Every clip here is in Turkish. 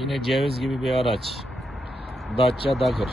Yine ceviz gibi bir araç. Dacia Dagger.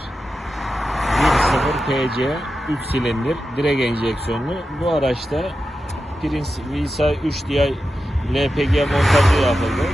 1.0 PC 3 silindir direk enjeksiyonlu. Bu araçta Prince Visa 3 DI LPG montajı yapıldı.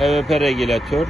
EVP regülatör.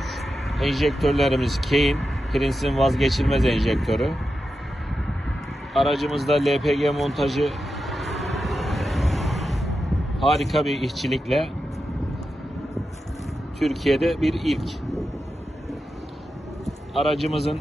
Enjektörlerimiz Kane. Prince'in vazgeçilmez enjektörü. Aracımızda LPG montajı harika bir işçilikle Türkiye'de bir ilk. Aracımızın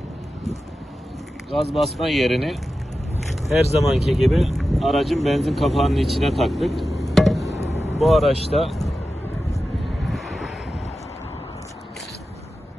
gaz basma yerini her zamanki gibi aracın benzin kapağının içine taktık. Bu araçta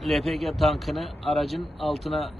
LPG tankını aracın altına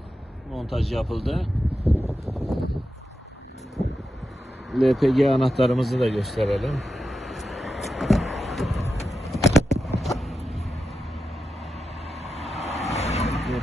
montaj yapıldı. LPG anahtarımızı da gösterelim.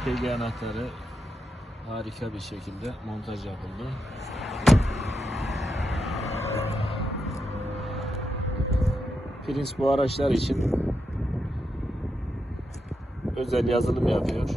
LPG anahtarı harika bir şekilde montaj yapıldı. Prince bu araçlar için özel yazılım yapıyor.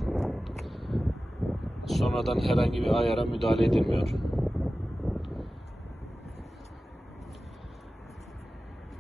Sonradan herhangi bir ayara müdahale edilmiyor.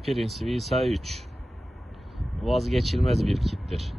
Prince Visa 3 vazgeçilmez bir kittir.